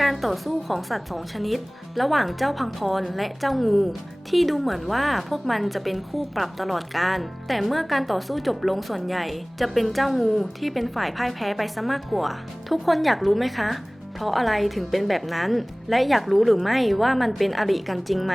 การต่อสู้ของสัตว์สองชนิด ระหว่างเจ้าพังพรและเจ้างู ที่ดูเหมือนว่าพวกมันจะเป็นคู่ปรับตลอดการ แต่เมื่อการต่อสู้จบลงส่วนใหญ่ จะเป็นเจ้างูที่เป็นฝ่ายพ่ายแพ้ไปซะมากกว่า ทุกคนอยากรู้ไหมคะ เพราะอะไรถึงเป็นแบบนั้น และอยากรู้หรือไม่ว่ามันเป็นอริกันจริงไหม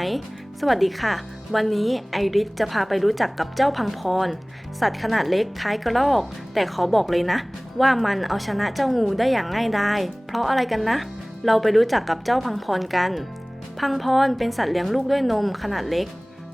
สวัสดีค่ะ วันนี้ไอริสจะพาไปรู้จักกับเจ้าพังพร สัตว์ขนาดเล็กคล้ายกระรอก แต่ขอบอกเลยนะ ว่ามันเอาชนะเจ้างูได้อย่างง่ายดายเพราะอะไรกันนะ เราไปรู้จักกับเจ้าพังพรกัน พังพรเป็นสัตว์เลี้ยงลูกด้วยนมขนาดเล็ก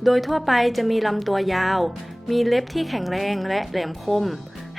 โดยทั่วไปจะมีลำตัวยาว มีเล็บที่แข็งแรงและแหลมคม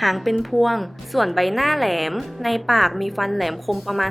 หางเป็นพวง ส่วนใบหน้าแหลม ในปากมีฟันแหลมคมประมาณ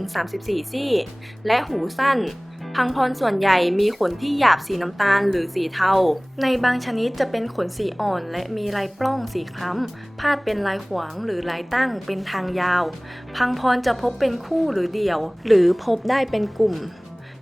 33-34 ซี่ และหูสั้น พังพรส่วนใหญ่มีขนที่หยาบสีน้ำตาลหรือสีเทา ในบางชนิดจะเป็นขนสีอ่อนและมีลายปล้องสีคล้ำ พาดเป็นลายขวางหรือลายตั้งเป็นทางยาว พังพรจะพบเป็นคู่หรือเดี่ยว หรือพบได้เป็นกลุ่ม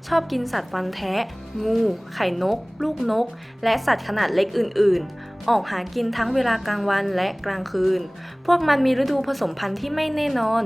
ชอบกินสัตว์ฟันแทะ งู ไข่นก ลูกนก และสัตว์ขนาดเล็กอื่น ๆ ออกหากินทั้งเวลากลางวันและกลางคืน พวกมันมีฤดูผสมพันธุ์ที่ไม่แน่นอน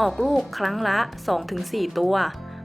ออกลูกครั้งละ 2-4 ตัว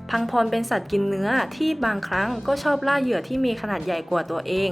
พังพรเป็นสัตว์กินเนื้อที่บางครั้งก็ชอบล่าเหยื่อที่มีขนาดใหญ่กว่าตัวเอง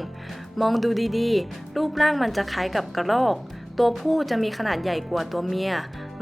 มองดูดีๆ รูปร่างมันจะคล้ายกับกระรอก ตัวผู้จะมีขนาดใหญ่กว่าตัวเมีย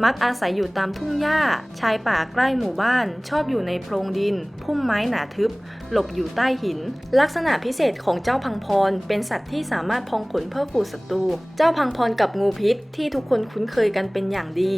มักอาศัยอยู่ตามทุ่งหญ้า ชายป่าใกล้หมู่บ้าน ชอบอยู่ในโพรงดิน พุ่มไม้หนาทึบ หลบอยู่ใต้หิน ลักษณะพิเศษของเจ้าพังพร เป็นสัตว์ที่สามารถพองขนเพื่อขู่ศัตรู เจ้าพังพรกับงูพิษที่ทุกคนคุ้นเคยกันเป็นอย่างดี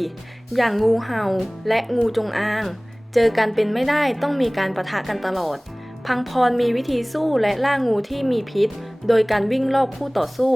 อย่างงูเห่าและงูจงอาง เจอกันเป็นไม่ได้ต้องมีการประทะกันตลอดพังพรมีวิธีสู้และล่างูที่มีพิษ โดยการวิ่งรอบคู่ต่อสู้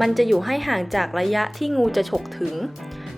มันจะอยู่ให้ห่างจากระยะที่งูจะฉกถึง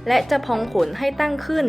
และจะพองขนให้ตั้งขึ้น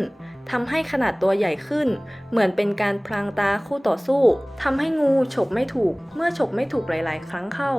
ทำให้ขนาดตัวใหญ่ขึ้น เหมือนเป็นการพลางตาคู่ต่อสู้ทำให้งูฉกไม่ถูก เมื่อฉกไม่ถูกหลาย ๆ ครั้งเข้า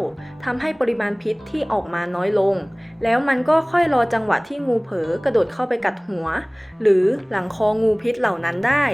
ทำให้ปริมาณพิษที่ออกมาน้อยลง แล้วมันก็ค่อยรอจังหวะที่งูเผลอกระโดดเข้าไปกัดหัว หรือหลังคองูพิษเหล่านั้นได้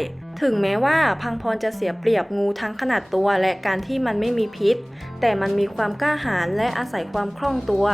ถึงแม้ว่าพังพรจะเสียเปรียบงูทั้งขนาดตัวและการที่มันไม่มีพิษ แต่มันมีความกล้าหาญและอาศัยความคล่องตัว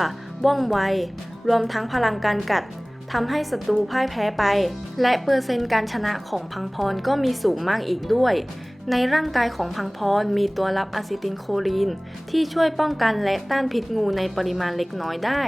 ว่องไว รวมทั้งพลังการกัด ทำให้ศัตรูพ่ายแพ้ไป และเปอร์เซ็นต์การชนะของพังพรก็มีสูงมากอีกด้วย ในร่างกายของพังพรมีตัวรับอะซิตินโคลีน ที่ช่วยป้องกันและต้านพิษงูในปริมาณเล็กน้อยได้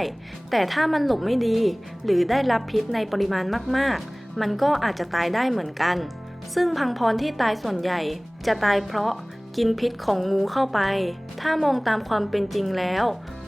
แต่ถ้ามันหลบไม่ดี หรือได้รับพิษในปริมาณมากๆ มันก็อาจจะตายได้เหมือนกัน ซึ่งพังพรที่ตายส่วนใหญ่ จะตายเพราะกินพิษของงูเข้าไป ถ้ามองตามความเป็นจริงแล้ว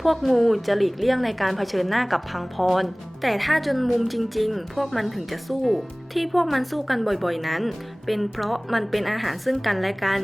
วกงูจะหลีกเลี่ยงในการเผชิญหน้ากับพังพร แต่ถ้าจนมุมจริงๆ พวกมันถึงจะสู้ ที่พวกมันสู้กันบ่อยๆนั้น เป็นเพราะมันเป็นอาหารซึ่งกันและกัน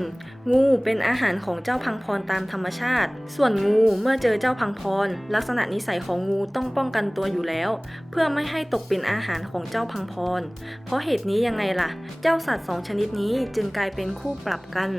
งูเป็นอาหารของเจ้าพังพรตามธรรมชาติ ส่วนงูเมื่อเจอเจ้าพังพร ลักษณะนิสัยของงูต้องป้องกันตัวอยู่แล้ว เพื่อไม่ให้ตกเป็นอาหารของเจ้าพังพร เพราะเหตุนี้ยังไงล่ะ เจ้าสัตว์สองชนิดนี้จึงกลายเป็นคู่ปรับกัน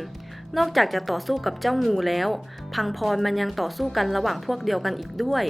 นอกจากจะต่อสู้กับเจ้างูแล้ว พังพรมันยังต่อสู้กันระหว่างพวกเดียวกันอีกด้วย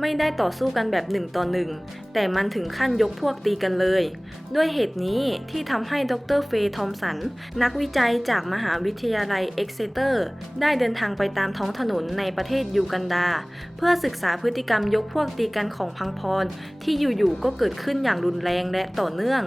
ไม่ได้ต่อสู้กันแบบหนึ่งต่อหนึ่งแต่มันถึงขั้นยกพวกตีกันเลย ด้วยเหตุนี้ที่ทำให้ดรเฟย์ทอมสัน นักวิจัยจากมหาวิทยาลัยเอ็กเซเตอร์ ได้เดินทางไปตามท้องถนนในประเทศยูกันดา เพื่อศึกษาพฤติกรรมยกพวกตีกันของพังพรที่อยู่ๆก็เกิดขึ้นอย่างรุนแรงและต่อเนื่อง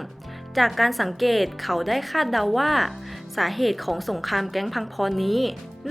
จากการสังเกตเขาได้คาดเดาว่า สาเหตุของสงครามแก๊งพังพรนี้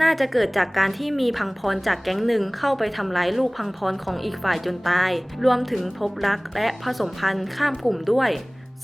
น่าจะเกิดจากการที่มีพังพรจากแก๊งหนึ่งเข้าไปทำร้ายลูกพังพรของอีกฝ่ายจนตาย รวมถึงพบรักและผสมพันธุ์ข้ามกลุ่มด้วย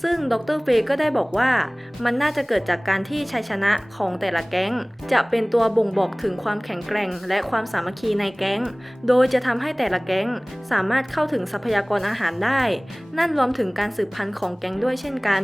ซึ่งดรเฟย์ก็ได้บอกว่า มันน่าจะเกิดจากการที่ชัยชนะของแต่ละแก๊ง จะเป็นตัวบ่งบอกถึงความแข็งแกร่ง และความสามัคคีในแก๊ง โดยจะทำให้แต่ละแก๊งสามารถเข้าถึงทรัพยากรอาหารได้ นั่นรวมถึงการสืบพันธุ์ของแก๊งด้วยเช่นกัน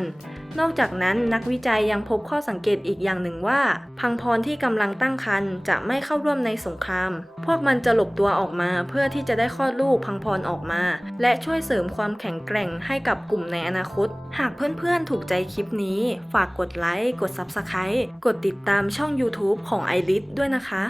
นอกจากนั้นนักวิจัยยังพบข้อสังเกตอีกอย่างหนึ่งว่า พังพรที่กำลังตั้งครรภ์จะไม่เข้าร่วมในสงคราม พวกมันจะหลบตัวออกมาเพื่อที่จะได้คลอดลูกพังพรออกมา และช่วยเสริมความแข็งแกร่งให้กับกลุ่มในอนาคต หากเพื่อนๆถูกใจคลิปนี้ ฝากกดไลค์กด Subscribe กดติดตามช่อง YouTube ของ i r i s ด้วยนะคะ